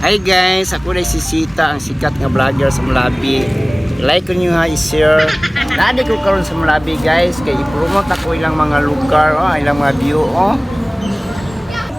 Hi guys, ako na si Sita, ang sikat nga vlogger sa Mulabi. Like ko nyo ha, i-share. Nadi ko karon sa Mulabi guys, kay i-promote ako ilang mga lugar, oh, ilang mga view, oh.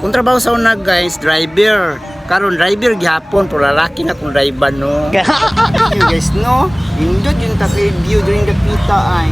Kung trabaho sa una guys, driver. Karon driver gihapon, pero lalaki na kung driver no. Yun, guys no, indot yung takay view during nakita ay.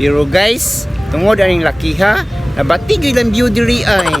Pero guys, tungod aning lakiha, nabatig ilang view diri ay.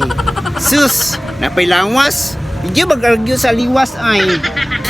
Sus, napay Hindi mag-argue sa liwas ay.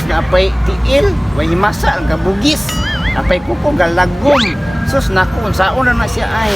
Napay tiil, way masa, gabugis. Napay kuko galagom. Sus, naku, unsaon na na siya ay.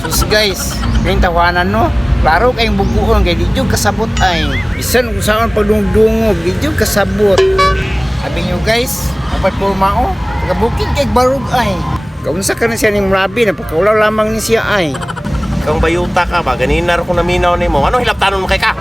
Sus guys, kayong tawanan no. Klaro kayong buguon, kay di kasabot ay. Bisan kung saan pagdungdungog, di kasabot. Sabi nyo guys, dapat purmao, tagabukid kay barug ay. Kaunsa ka na siya ni Murabi, napakaulaw lamang ni siya ay. Kang bayuta ka ba? Ganina rin ko naminaw ni mo. Ano hilaptanon mo kay ka?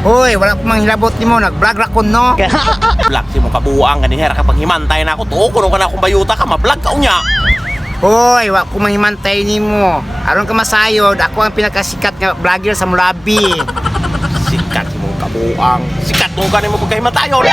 Hoy, wala ko mang hilabot ni mo, nag-vlog ra ko no. Vlog si mo kabuang ganihera kapag himantay na ako. Tuo ko nung ka na akong bayuta ka, ma-vlog ka unya. Hoy, wa ko mahimantay ni mo. Aron ka masayod, ako ang pinakasikat nga vlogger sa Murabi. Sikat si mo kabuang. Sikat mo ganin mo pagkahimatayon.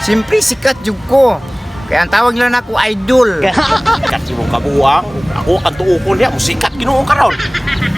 Siyempre, sikat jud ko. Kaya ang tawag nila na ako idol. Sikat si mo kabuang. Ako ang tuo ko niya. Musikat ginuong ka ron.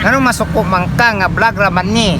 Ano masuko man ka nga vlog raman ni?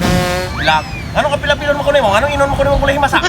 Vlog. Ano ka pilapilon mo ko mo? Anong inon mo ko mo kulay himasa?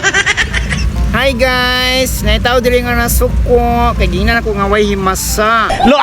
Hi guys, naitaw diri nga nasuko kay ginan ako nga way himasa. Lo!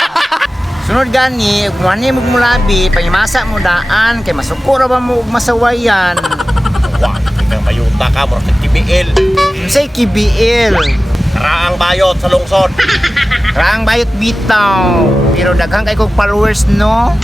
Sunod gani, kung mo mulabi, pangimasa mo daan kay masuko ra ba mo masawayan. Wah, kang bayuta ka. Mura kang KBL. Say KBL. Karaang bayot sa lungsod. Raang bayot bitaw. Pero daghang kay kog followers no.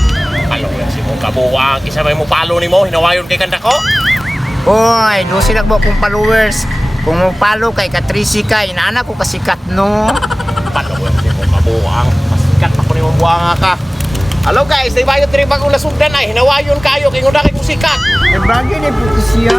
Mo kabuang. Isa may mo palo ni mo. Hinawayon kay kanda ko. Hoy, do sila mo kong followers. Kung mo follow kay Katrisi ka, inaana ko kasikat no. Palawan si mo kabuang. Masikat pa ko ni mo buanga ka. Hello guys, di bayot rin bagong lasugdan ay hinawayon kayo kay nguda kay kusikat. Eh bagay ni siya.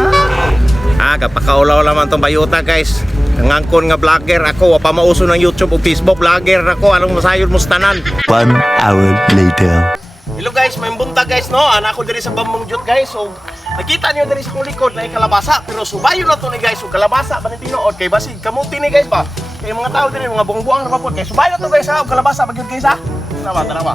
Ah, kapakaulaw naman tong bayuta guys. Nangangkon nga vlogger ako, wa pa mauso ng YouTube o Facebook vlogger ako. Anong masayod mo sa tanan? One hour later. Hello guys, may bunta guys no. Anak ko diri sa Bambang Jut guys. So, nakita niyo diri sa kong likod na kalabasa pero subayo na to ni guys. So kalabasa ba ni tinuod kay basig kamuti ni guys ba. Kay mga tao diri mga buang-buang ra pod kay subayo to guys ha. Og kalabasa ba gyud guys ha. Tanawa, tanawa.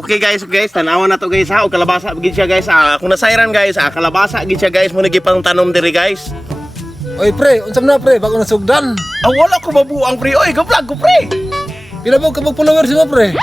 Okay guys, guys, tanawa na to guys ha. Og kalabasa ba gyud siya guys. Ah, kung nasayran guys, ah, kalabasa gyud siya guys. Mo nagipang tanom diri guys. Oy pre, unsam na pre, bago nasugdan. Ah, wala ko mabuang pre. Oy, go vlog ko pre. Pila mo kapag followers mo pre?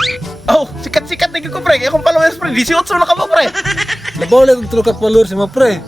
Oh, sikat-sikat na ko pre. Kaya kung followers pre, 18 na ka mo pre. Labaw lang tulog ka followers mo pre.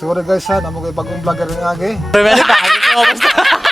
Siguro guys ha, namo kay bagong vlogger ng agi. Pre, balik ka.